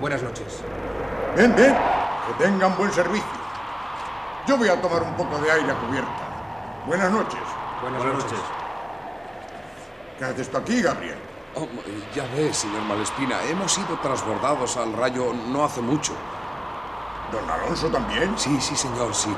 Buenas noches. Bien, bien. Que tengan buen servicio. Yo voy a tomar un poco de aire a cubierta. Buenas noches. Buenas, noches. ¿Qué haces tú aquí, Gabriel? Oh, ya ves, señor Malespina, hemos sido trasbordados al rayo no hace mucho. ¿Don Alonso también? Sí, sí, señor, sí.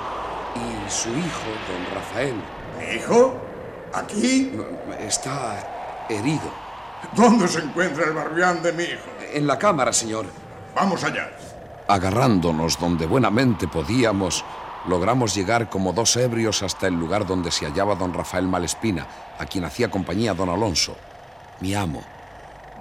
Y su hijo, don Rafael. ¿Mi hijo? ¿Aquí? Está herido. ¿Dónde se encuentra el barbián de mi hijo? En la cámara, señor. Vamos allá. Agarrándonos donde buenamente podíamos, logramos llegar como dos ebrios hasta el lugar donde se hallaba don Rafael Malespina, a quien hacía compañía don Alonso, mi amo.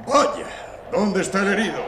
Vaya, ¿dónde está el herido?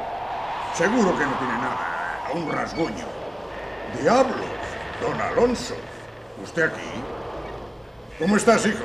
Seguro que no tiene nada, un rasguño. Diablos, don Alonso, ¿usted aquí? ¿Cómo estás, hijo?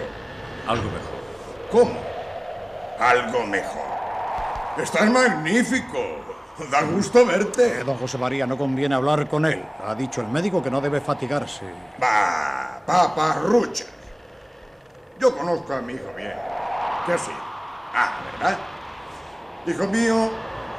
Algo mejor. ¿Cómo? Algo mejor. Estás magnífico. Da gusto verte. Eh, don José María, no conviene hablar con él. Ha dicho el médico que no debe fatigarse. Va, paparruchas. Yo conozco a mi hijo bien. ¿Qué así? Ah, ¿verdad? Hijo mío,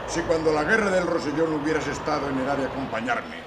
si cuando la guerra del Rosellón hubieras estado en edad de acompañarme,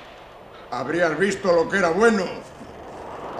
habrías visto lo que era bueno.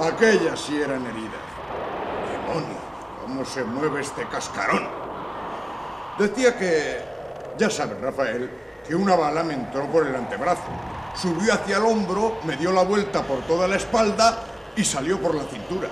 Aquellas sí eran heridas. Demonio, cómo se mueve este cascarón. Decía que, ya sabes, Rafael, que una bala me entró por el antebrazo. Subió hacia el hombro, me dio la vuelta por toda la espalda y salió por la cintura.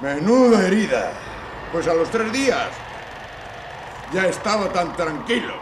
Menuda herida. Pues a los tres días ya estaba tan tranquilo.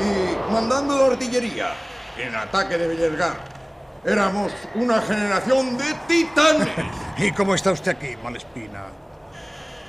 Y mandando la artillería en ataque de Bellesgar. Éramos una generación de titanes. ¿Y cómo está usted aquí, Malespina?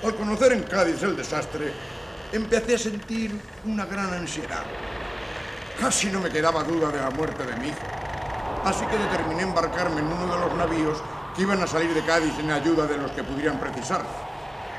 Al conocer en Cádiz el desastre, empecé a sentir una gran ansiedad. Casi no me quedaba duda de la muerte de mi hijo. Así que determiné embarcarme en uno de los navíos que iban a salir de Cádiz en ayuda de los que pudieran precisar.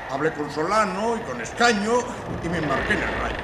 Hablé con Solano y con Escaño y me embarqué en el rayo.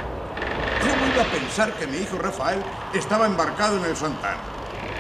¿Cómo iba a pensar que mi hijo Rafael estaba embarcado en el Santana?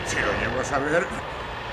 Si lo llego a saber,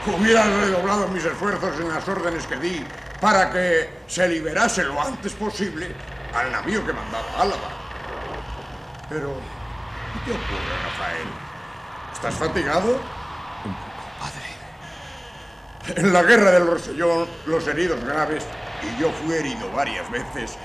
hubiera redoblado mis esfuerzos en las órdenes que di para que se liberase lo antes posible al navío que mandaba Álava. Pero, ¿qué te ocurre, Rafael? ¿Estás fatigado? Un poco, padre. En la guerra del Rosellón, los heridos graves, y yo fui herido varias veces,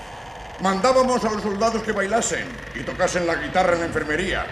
mandábamos a los soldados que bailasen y tocasen la guitarra en la enfermería.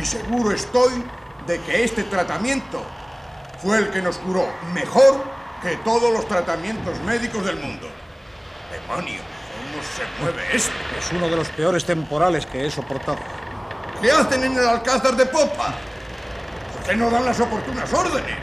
Y seguro estoy de que este tratamiento fue el que nos curó mejor que todos los tratamientos médicos del mundo. ¡Demonio! ¿Cómo se mueve esto? Es uno de los peores temporales que he soportado. ¿Qué hacen en el alcázar de popa? ¿Por qué no dan las oportunas órdenes?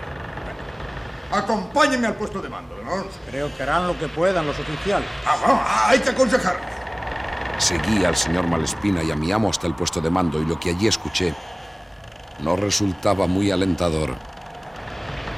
Acompáñeme al puesto de mando, ¿no? Creo que harán lo que puedan los oficiales. Ah, vamos, hay que aconsejar. Seguí al señor Malespina y a mi amo hasta el puesto de mando y lo que allí escuché no resultaba muy alentador.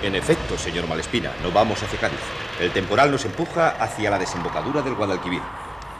En efecto, señor Malespina, no vamos hacia Cádiz. El temporal nos empuja hacia la desembocadura del Guadalquivir.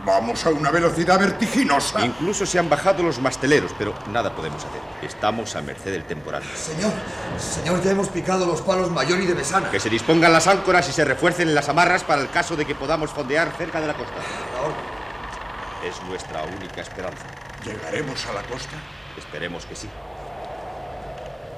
Vamos a una velocidad vertiginosa. Incluso se han bajado los masteleros, pero nada podemos hacer. Estamos a merced del temporal. Señor, señor, ya hemos picado los palos mayor y de Besana. Que se dispongan las áncoras y se refuercen las amarras para el caso de que podamos fondear cerca de la costa. Es nuestra única esperanza. ¿Llegaremos a la costa? Esperemos que sí.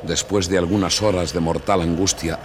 Después de algunas horas de mortal angustia,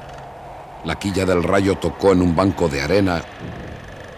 la quilla del rayo tocó en un banco de arena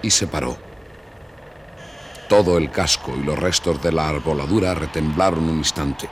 y se paró. Todo el casco y los restos de la arboladura retemblaron un instante.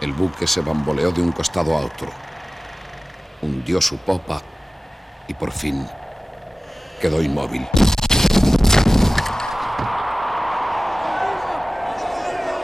El buque se bamboleó de un costado a otro. Hundió su popa y por fin quedó inmóvil.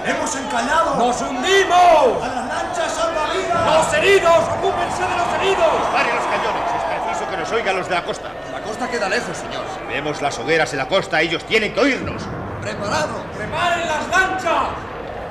¡Hemos encallado! ¡Nos hundimos! ¡A las lanchas salvavidas! ¡Los heridos! ¡Ocúpense de los heridos! ¡Pare los cañones! Es preciso que nos oigan los de la costa. Costa queda lejos, señor. Si vemos las hogueras en la costa, ellos tienen que oírnos. ¡Preparado! ¡Preparen las lanchas!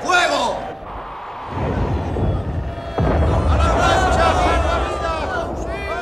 ¡Fuego!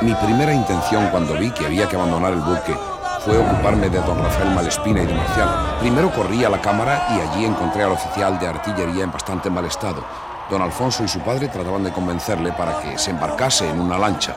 Mi primera intención cuando vi que había que abandonar el buque fue ocuparme de don Rafael Malespina y de Marcial. Primero corrí a la cámara y allí encontré al oficial de artillería en bastante mal estado. Don Alfonso y su padre trataban de convencerle para que se embarcase en una lancha.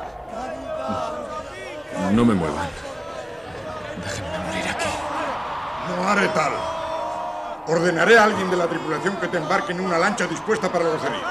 No me muevan. Déjenme morir aquí. No haré tal. Ordenaré a alguien de la tripulación que te embarque en una lancha dispuesta para los heridos.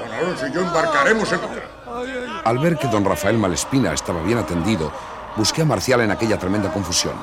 Don Alonso y yo embarcaremos en otra. Al ver que don Rafael Malespina estaba bien atendido, busqué a Marcial en aquella tremenda confusión.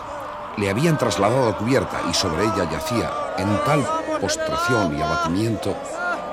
Le habían trasladado a cubierta y sobre ella yacía, en tal postración y abatimiento,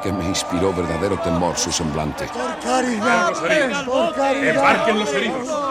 que me inspiró verdadero temor su semblante. ¡Por caridad! los heridos! ¡Por caridad! ¡Embarquen los heridos!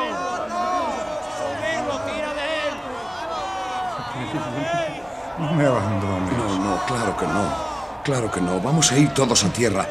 Me. No, no, claro que no. Claro que no. Vamos a ir todos a tierra.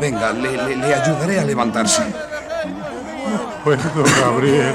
Venga, le, le- le ayudaré a levantarse. Puedo, Gabriel.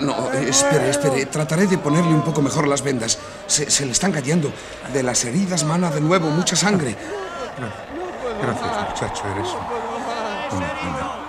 No, espere, espere. Trataré de ponerle un poco mejor las vendas. Se, se le están cayendo. De las heridas mana de nuevo mucha sangre. Gracias, muchacho. Eres una buena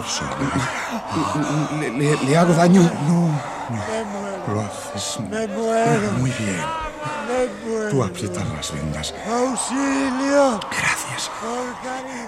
persona. ¿Le, le- le hago daño? No, no. Lo haces Me muero. muy bien. Tú aprietas las vendas. ¡Auxilio! Gracias.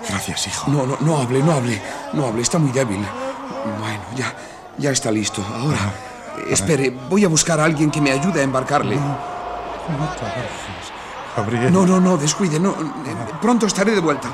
Gracias, hijo. No, no, no hable, no hable. No hable, está muy débil. Bueno, ya, ya está listo. Ahora, espere, voy a buscar a alguien que me ayude a embarcarle. No te Gabriel. No, no, no, descuide, no. eh, Pronto estaré de vuelta.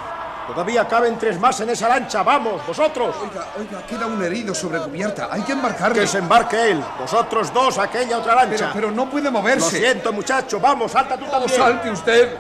Todavía caben tres más en esa lancha. ¡Vamos, vosotros! Oiga, oiga, queda un herido sobre cubierta. Hay que embarcarle. Que se embarque él. Vosotros dos, aquella otra lancha. Pero, pero no puede moverse. Lo siento, muchacho. Vamos, salta tú también. salte usted.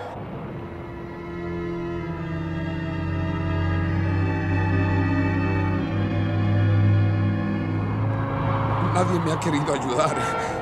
Nadie me ha querido ayudar,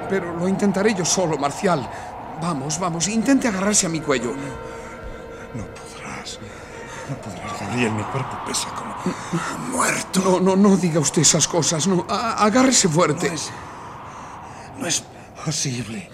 pero lo intentaré yo solo, Marcial. Vamos, vamos, intente agarrarse a mi cuello. No podrás. Gabriel. Mi cuerpo pesa como muerto. No, no, no diga usted esas cosas, no. A- agárrese fuerte. No es posible.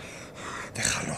Déjalo.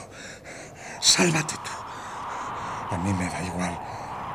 Sálvate tú. A mí me da igual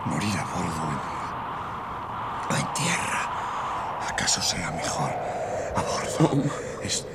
morir a bordo en- o en tierra. ¿Acaso sea mejor a bordo? Es-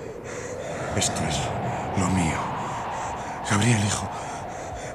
esto es lo mío. Gabriel, hijo,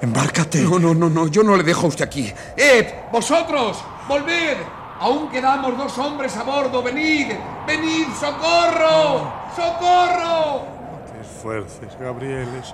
embárcate. No, no, no, no, yo no le dejo a usted aquí. ¡Eh! ¡Vosotros! ¡Volved! Aún quedamos dos hombres a bordo. ¡Venid! ¡Venid! ¡Socorro! ¡Socorro! te esfuerces, Gabriel. Es,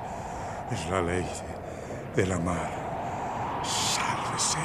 es la ley de, de la mar. Sálvese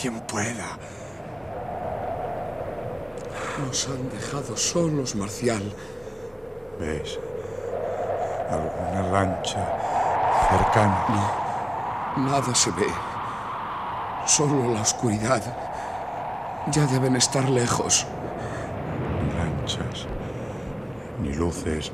quien pueda. Nos han dejado solos, Marcial. ¿Ves? ¿Alguna lancha No, nada se ve. Solo la oscuridad. Ya deben estar lejos. Ni lanchas, ni luces,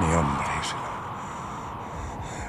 ni hombres.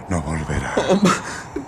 No volverá.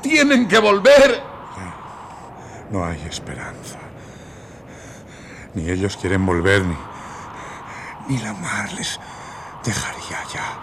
¡Tienen que volver! No hay esperanza. Ni ellos quieren volver, ni, ni la mar les dejaría ya.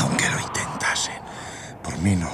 Aunque lo intentasen. Por mí no.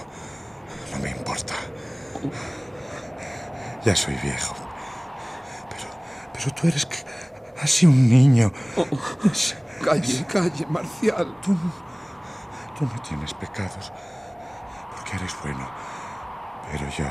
No me importa. Ya soy viejo. Pero, pero tú eres c- así un niño. Es- Calle, calle, Marcial. Tú, tú no tienes pecados. Porque eres bueno. Pero yo...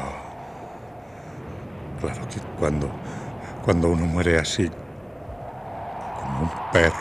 Claro que cuando, cuando uno muere así, como un perro,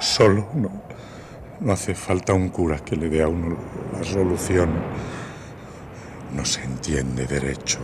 solo, no, no hace falta un cura que le dé a uno la solución. No se entiende derecho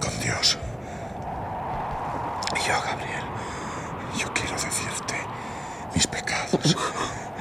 con Dios. Y yo, Gabriel, yo quiero decirte mis pecados.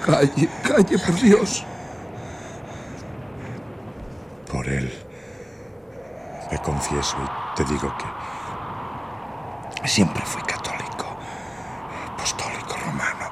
Calle, calle, por Dios. Por él me confieso y te digo que siempre fui católico, apostólico romano,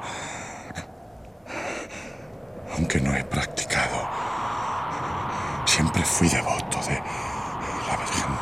aunque no he practicado. Siempre fui devoto de la Virgen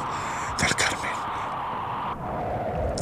del Carmen.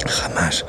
Jamás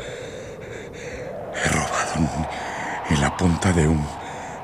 he robado ni- ni la punta de un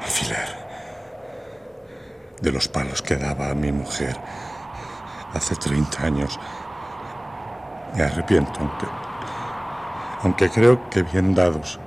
alfiler de los palos que daba a mi mujer hace 30 años. Me arrepiento, aunque, aunque creo que bien dados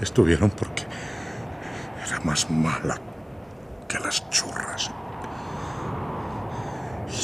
estuvieron porque era más mala que las churras.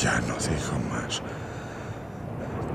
Ya no digo más,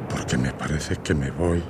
porque me parece que me voy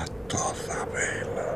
a toda vela.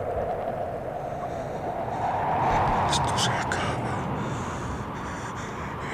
Esto se acaba.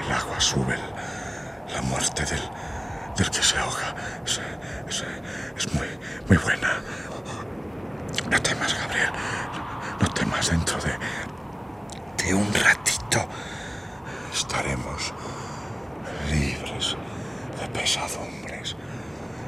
El agua sube, el- la muerte del, del que se ahoga. Es, es- es muy, muy buena. No temas, Gabriel. No temas dentro de, de un ratito. Estaremos libres de pesadumbres.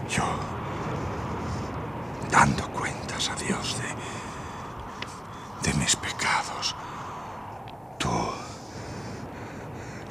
Yo dando cuentas a Dios de, de mis pecados. Tú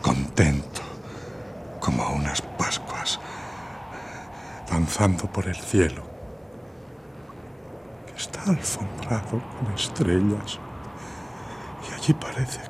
contento como unas Pascuas, danzando por el cielo, que está alfombrado con estrellas. Y allí parece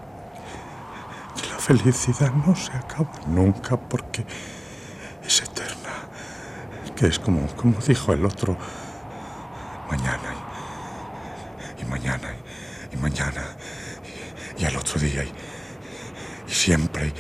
que la felicidad no se acaba nunca porque es eterna, que es como, como dijo el otro, mañana y, y mañana y, y mañana y, y al otro día y, y siempre.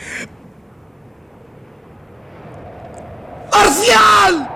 ¡Marcial!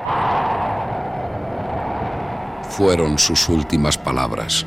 Fueron sus últimas palabras.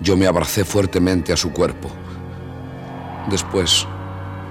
Yo me abracé fuertemente a su cuerpo. Después,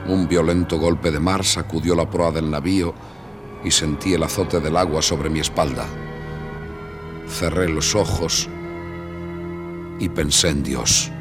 un violento golpe de mar sacudió la proa del navío y sentí el azote del agua sobre mi espalda. Cerré los ojos y pensé en Dios.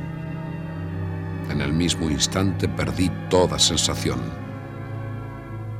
En el mismo instante perdí toda sensación.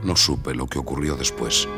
No supe lo que ocurrió después.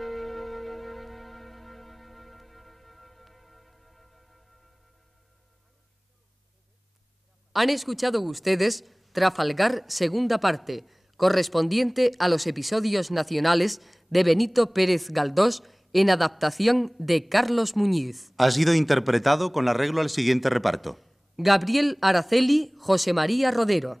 Han escuchado ustedes Trafalgar, segunda parte, correspondiente a los episodios nacionales de Benito Pérez Galdós en adaptación de Carlos Muñiz. Ha sido interpretado con arreglo al siguiente reparto. Gabriel Araceli, José María Rodero.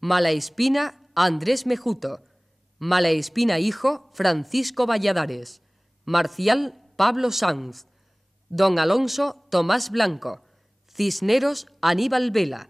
Malaespina, Andrés Mejuto. Malaespina Hijo, Francisco Valladares. Marcial, Pablo Sanz. Don Alonso, Tomás Blanco. Cisneros, Aníbal Vela.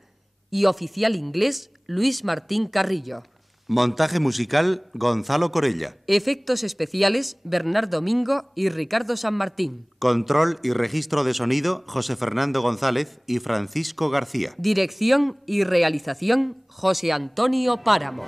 Y oficial inglés, Luis Martín Carrillo. Montaje musical, Gonzalo Corella. Efectos especiales, Bernardo Mingo y Ricardo San Martín. Control y registro de sonido, José Fernando González y Francisco García. Dirección y realización, José Antonio Páramo.